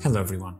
Hello everyone,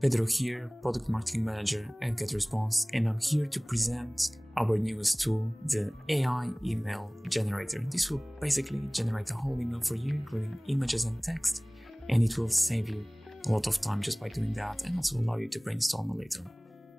Pedro here, Product Marketing Manager at GetResponse, and I'm here to present our newest tool, the AI Email Generator. This will basically generate a whole email for you, including images and text, and it will save you a lot of time just by doing that and also allow you to brainstorm later.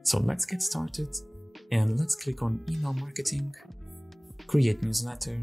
So let's get started and let's click on Email Marketing, Create Newsletter,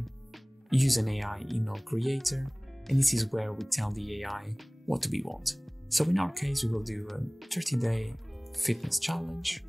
use an AI email creator, and this is where we tell the AI what we want. So in our case, we will do a 30 day fitness challenge.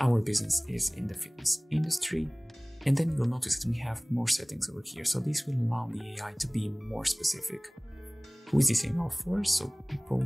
Our business is in the fitness industry. And then you'll notice that we have more settings over here. So this will allow the AI to be more specific. Who is this email for? So people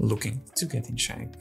looking to get in shape.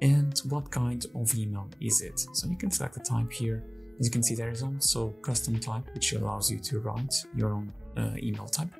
And what kind of email is it? So you can select the type here. As you can see, there is also custom type, which allows you to write your own uh, email type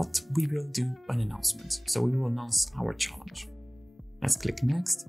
but we will do an announcement. So we will announce our challenge. Let's click next.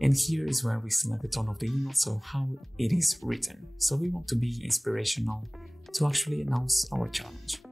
And here is where we select the tone of the email, so how it is written. So we want to be inspirational to actually announce our challenge.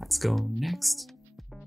Let's go next.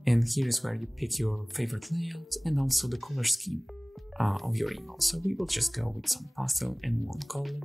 And here is where you pick your favorite layout and also the color scheme uh, of your email. So we will just go with some pastel and one column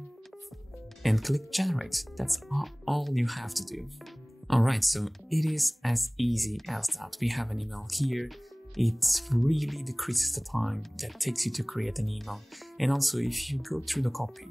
and click generate. That's all you have to do. Alright, so it is as easy as that. We have an email here. It really decreases the time that takes you to create an email. And also, if you go through the copy,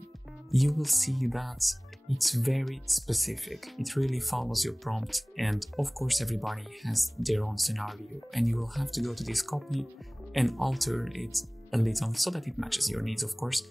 you will see that it's very specific. It really follows your prompt. And of course, everybody has their own scenario. And you will have to go to this copy and alter it a little so that it matches your needs, of course.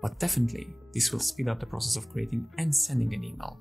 But definitely, this will speed up the process of creating and sending an email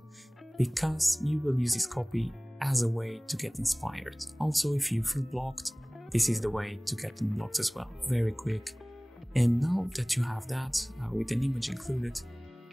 because you will use this copy as a way to get inspired. Also, if you feel blocked, this is the way to get unblocked as well, very quick. And now that you have that, uh, with an image included,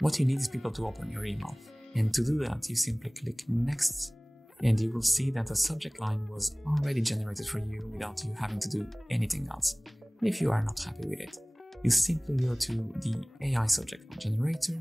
what you need is people to open your email. And to do that, you simply click next and you will see that the subject line was already generated for you without you having to do anything else. If you are not happy with it, you simply go to the AI subject line generator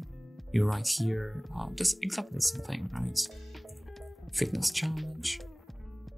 you write here um, just exactly the same thing, right? Fitness challenge.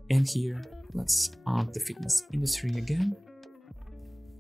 And here, let's add the fitness industry again.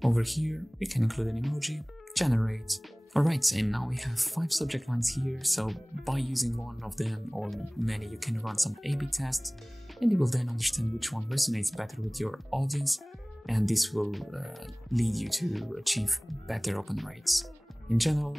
Over here, we can include an emoji, generate. Alright, and now we have five subject lines here, so by using one of them or many, you can run some A-B tests, and you will then understand which one resonates better with your audience, and this will uh, lead you to achieve better open rates. In general,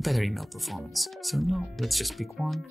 better email performance. So now let's just pick one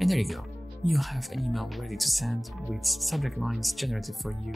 and there you go. You have an email ready to send with subject lines generated for you.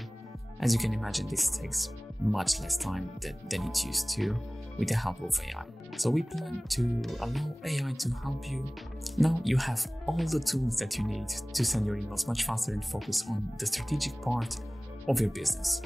As you can imagine, this takes much less time than, than it used to with the help of AI. So we plan to allow AI to help you. Now you have all the tools that you need to send your emails much faster and focus on the strategic part of your business.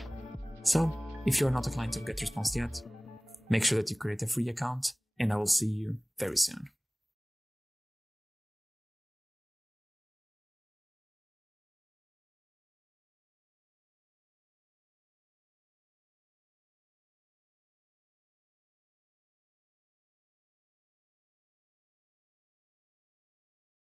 So if you're not a client of GetResponse yet, make sure that you create a free account and I will see you very soon.